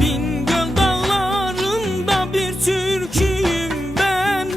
Bingöl dağlarında bir türküyüm ben.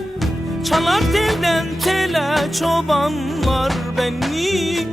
Çalar telden tele çobanlar beni.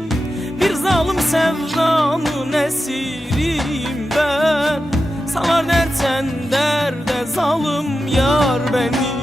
Bir zalim sevdanın esiriyim ben. Salar dersen derde zalim yar beni.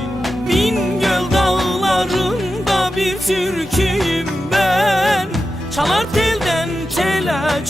Bin Bingöl dağlarında bir türküyüm ben. Çalar telden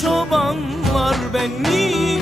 çobanlar beni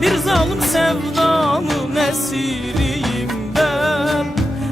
Bir zalim sevdanın esiriyim ben.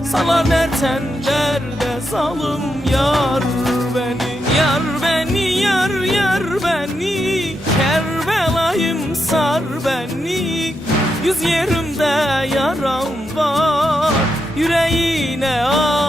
Salar dersen derde zalim yar beni? Yar beni yar yar beni. Kerbelayım sar beni. Yüz yerimde yaram var. Yüreğine al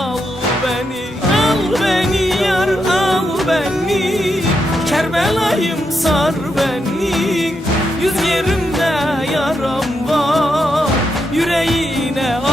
Kerbelayım sar beni. Yüz yerimde yaram var. Yüreğine al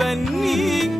beni.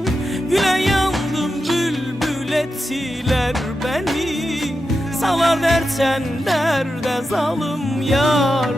Güle yandım bülbül ettiler beni. Salar dersen derde zalim yar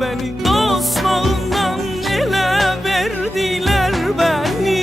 beni. Dost bağından ele verdiler beni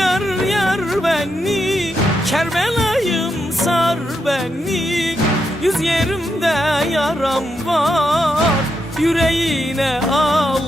yar yar beni Kerbelayım sar beni. Yüz yerimde yaram var Yüreğine al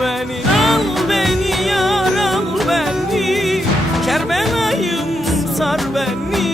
beni. Al beni yar al beni. Kerbelayım sar beni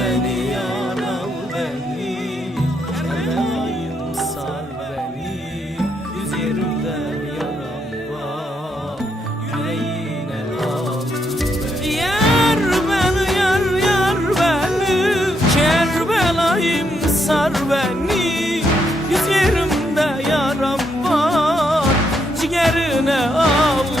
oh.